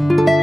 you